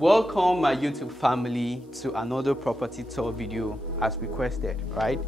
welcome my YouTube family to another property tour video as requested, right?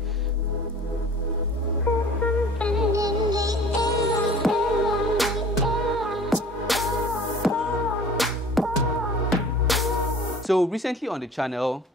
So recently on the channel,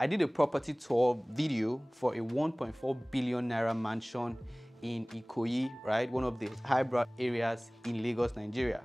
I did a property tour video for a 1.4 billion naira mansion in Ikoyi, right? One of the highbrow areas in Lagos, Nigeria.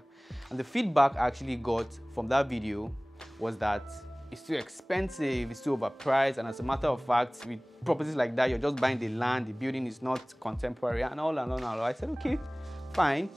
And the feedback I actually got from that video was that it's too expensive, it's too overpriced, and as a matter of fact, with properties like that, you're just buying the land, the building is not contemporary, and all and all and all. I said, okay, fine.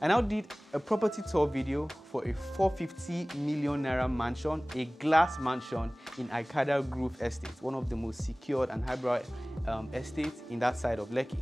I now did a property tour video for a 450 million naira mansion, a glass mansion in Aikada Grove Estate, one of the most secured and highbrow um, estates in that side of Lekki.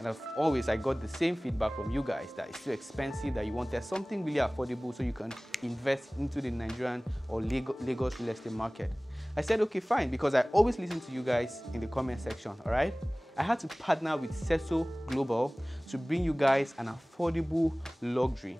And as always, I got the same feedback from you guys that it's too expensive, that you wanted something really affordable so you can invest into the Nigerian or Lagos real estate market. I said, okay, fine, because I always listen to you guys in the comment section, all right? I had to partner with Seso Global to bring you guys an affordable luxury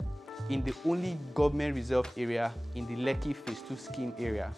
in the only government reserve area in the Lekki Phase 2 scheme area.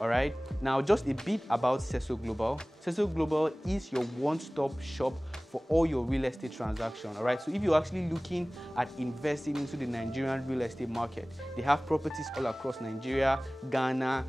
All right, now just a bit about Seso Global. Seso Global is your one-stop shop for all your real estate transaction. All right, so if you're actually looking at investing into the Nigerian real estate market, they have properties all across Nigeria, Ghana,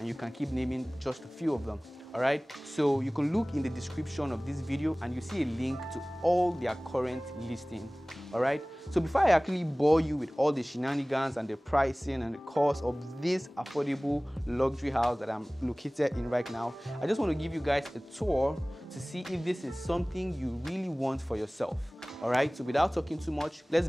and you can keep naming just a few of them all right? So you can look in the description of this video and you see a link to all their current listing. All right? So before i actually bore you with all the shenanigans and the pricing and the cost of this affordable luxury house that i'm located in right now i just want to give you guys a tour to see if this is something you really want for yourself. All right? So without talking too much let's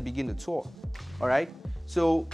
begin the tour. All right? So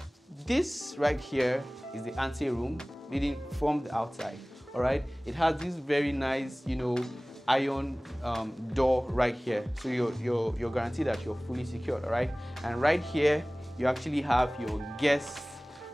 this right here is the ante room leading from the outside all right? It has this very nice you know iron um, door right here. So you're, you're you're guaranteed that you're fully secured all right? And right here you actually have your guest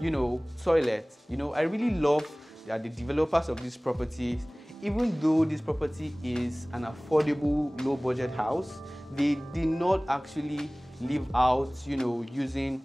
you know toilet. You know i really love that the developers of these properties even though this property is an affordable low budget house they did not actually leave out you know using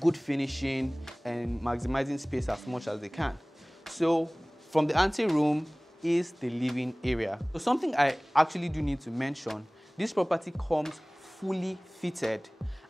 good finishing and maximizing space as much as they can. So from the ante room is the living area. So something I actually do need to mention, this property comes fully fitted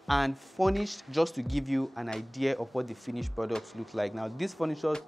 and furnished just to give you an idea of what the finished products look like. Now, these furnitures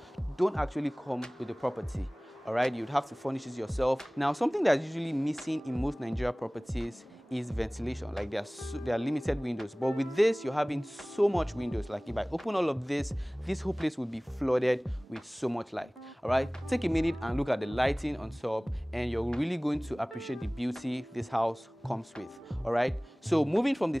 don't actually come with the property all right you'd have to furnish it yourself now something that's usually missing in most nigeria properties is ventilation. Like there are, so, there are limited windows. But with this you're having so much windows. Like if i open all of this this whole place will be flooded with so much light. All right? Take a minute and look at the lighting on top and you're really going to appreciate the beauty this house comes with. All right? So moving from the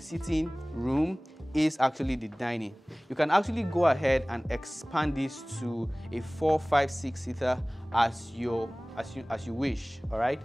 sitting room is actually the dining. You can actually go ahead and expand this to a four, five, six seater as you as you as you wish. All right,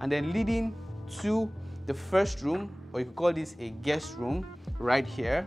and then leading to the first room, or you could call this a guest room, right here.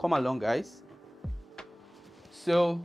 Come along, guys. So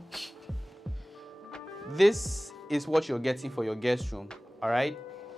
this is what you're getting for your guest room. All right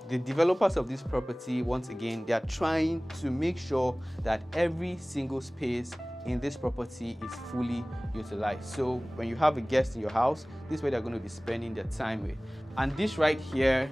the developers of this property, once again, they are trying to make sure that every single space in this property is fully utilized. So when you have a guest in your house, this is where they're going to be spending their time with. And this right here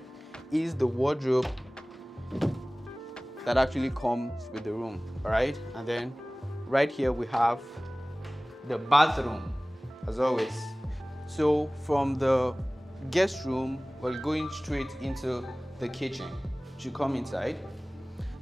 is the wardrobe that actually comes with the room, all right? And then right here we have the bathroom, as always. So from the guest room, we're going straight into the kitchen. You come inside.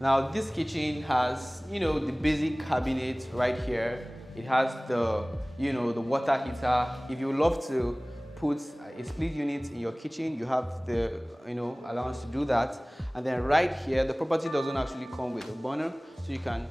Now this kitchen has, you know, the basic cabinets right here. It has the, you know, the water heater. If you love to put a split unit in your kitchen, you have the, you know, allowance to do that. And then right here, the property doesn't actually come with a burner, so you can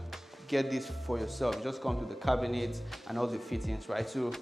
get this for yourself. It just come to the cabinet and all the fittings, right? So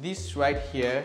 this right here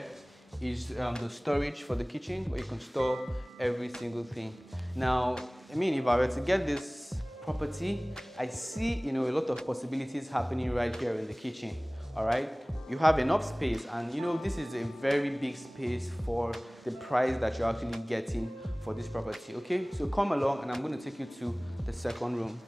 is um, the storage for the kitchen where you can store every single thing. Now, I mean, if I were to get this property, I see, you know, a lot of possibilities happening right here in the kitchen. All right, you have enough space and you know, this is a very big space for the price that you're actually getting for this property. Okay, so come along and I'm going to take you to the second room.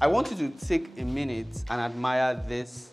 I want you to take a minute and admire this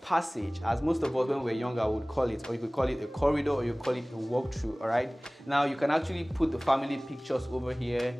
passage, as most of us when we're younger would call it, or you could call it a corridor, or you call it a walkthrough, all right? Now you can actually put the family pictures over here.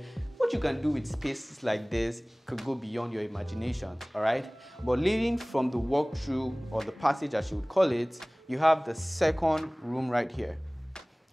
You can do with spaces like this could go beyond your imagination, all right? But leading from the walkthrough, or the passage as you would call it, you have the second room right here,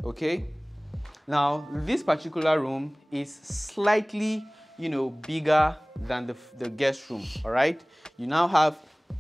okay? Now, this particular room is slightly, you know, bigger than the, the guest room, all right? You now have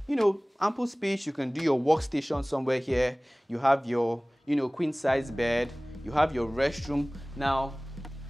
you know, ample space. You can do your workstation somewhere here. You have your, you know, queen size bed. You have your restroom. Now,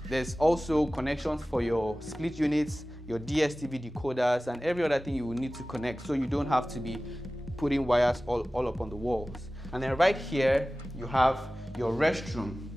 there's also connections for your split units, your DSTV decoders, and every other thing you will need to connect. So you don't have to be putting wires all, all up on the walls. And then right here, you have your restroom.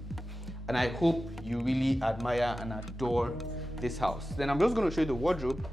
And I hope you really admire and adore this house. Then I'm just gonna show you the wardrobe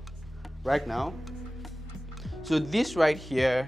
right now. So this right here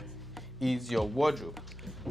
is your wardrobe.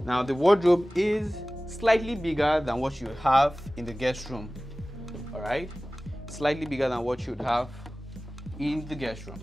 Now the wardrobe is slightly bigger than what you have in the guest room. All right, slightly bigger than what you'd have in the guest room.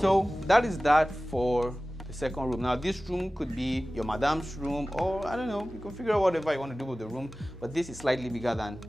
So that is that for the second room. Now this room could be your madam's room or I don't know, you can figure out whatever you want to do with the room, but this is slightly bigger than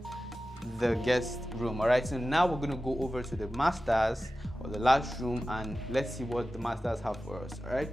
the guest room. All right, so now we're gonna go over to the masters or the last room and let's see what the masters have for us, all right?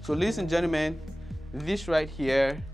So ladies and gentlemen, this right here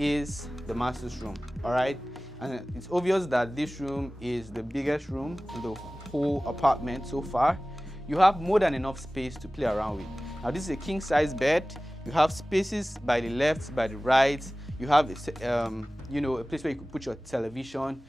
is the master's room, all right? And it's obvious that this room is the biggest room in the whole apartment so far. You have more than enough space to play around with. Now this is a king size bed. You have spaces by the left, by the right. You have, um, you know, a place where you could put your television.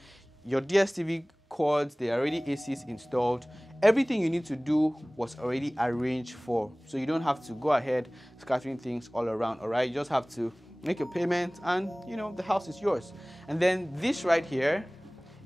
Your DSTV cords, there are already ACs installed. Everything you need to do was already arranged for. So you don't have to go ahead scattering things all around, all right? You just have to make a payment and, you know, the house is yours. And then this right here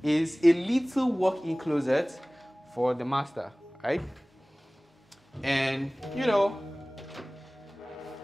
is a little walk-in closet for the master, right? And, you know,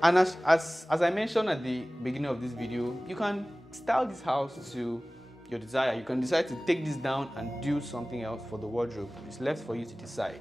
and as, as, as I mentioned at the beginning of this video, you can style this house to your desire. You can decide to take this down and do something else for the wardrobe. It's left for you to decide.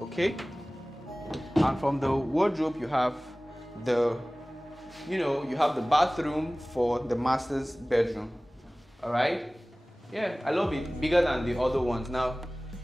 Okay? And from the wardrobe, you have the, you know, you have the bathroom for the master's bedroom. All right? Yeah, I love it. Bigger than the other ones. Now,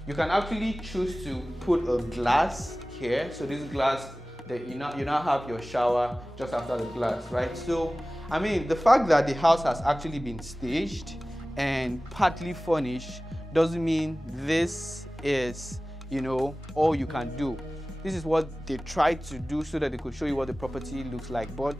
you can actually choose to put a glass here. So this glass, that you now you now have your shower just after the glass, right? So, I mean, the fact that the house has actually been staged and partly furnished doesn't mean this is, you know, all you can do. This is what they tried to do so that they could show you what the property looks like. But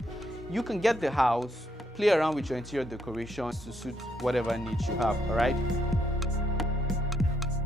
you can get the house, play around with your interior decorations to suit whatever needs you have, all right?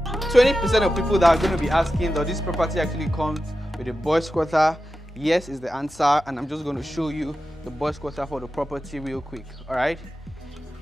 20% of people that are going to be asking, does this property actually comes with a boys quarter? Yes is the answer, and I'm just going to show you the boys quarter for the property real quick, all right?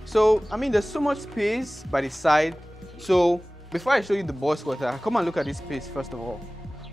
So, I mean, there's so much space by the side. So, before I show you the boys quarter, come and look at this space first of all.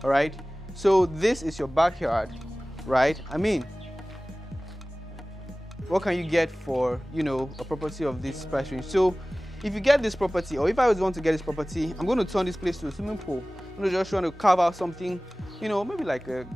All right. So this is your backyard, right? I mean, what can you get for, you know, a property of this price range? So if you get this property, or if I was going to get this property, I'm going to turn this place to a swimming pool. I'm just trying to carve out something, you know, maybe like a,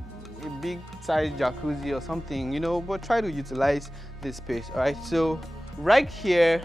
a big size jacuzzi or something, you know, but try to utilize this space, all right? So right here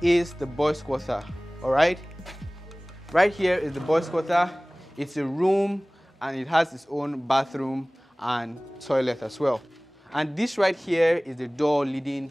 is the boys quarter all right right here is the boys quarter it's a room and it has its own bathroom and toilet as well and this right here is the door leading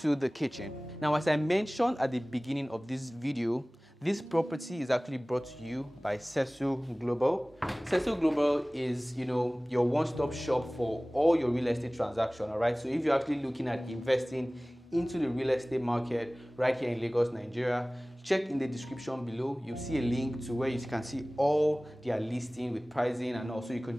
to the kitchen now as i mentioned at the beginning of this video this property is actually brought to you by Seso Global. Seso Global is, you know, your one-stop shop for all your real estate transaction, all right? So if you're actually looking at investing into the real estate market right here in Lagos, Nigeria. Check in the description below. You'll see a link to where you can see all their listing with pricing and also you can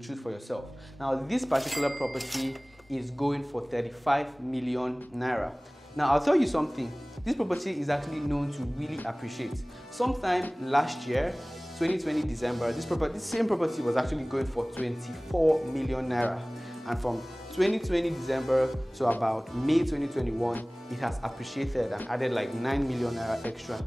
choose for yourself. Now, this particular property is going for 35 million naira. Now, I'll tell you something. This property is actually known to really appreciate. Sometime last year, 2020 December, this property, this same property was actually going for 24 million naira. And from 2020 December to about May 2021, it has appreciated and added like 9 million naira extra.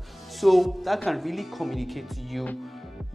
So that can really communicate to you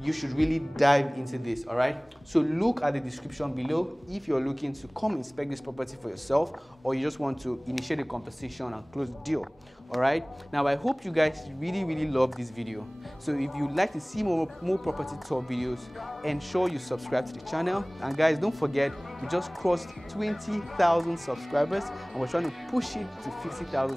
you should really dive into this, all right? So look at the description below if you're looking to come inspect this property for yourself or you just want to initiate a conversation and close the deal, all right? Now, I hope you guys really, really love this video. So if you'd like to see more, more property tour videos, ensure you subscribe to the channel. And guys, don't forget, we just crossed 20,000 subscribers and we're trying to push it to 50,000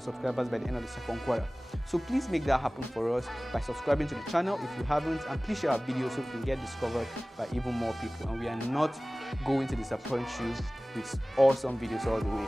subscribers by the end of the second quarter. So please make that happen for us by subscribing to the channel if you haven't and please share our videos so we can get discovered by even more people and we are not going to disappoint you with awesome videos all the way.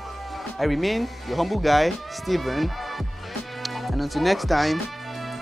I remain your humble guy, Steven, and until next time,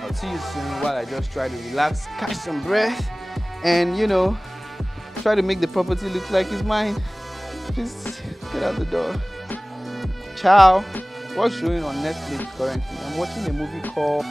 I'll see you soon while I just try to relax, catch some breath, and you know, try to make the property look like it's mine. Please get out the door. Ciao. What's showing on Netflix currently? I'm watching a movie called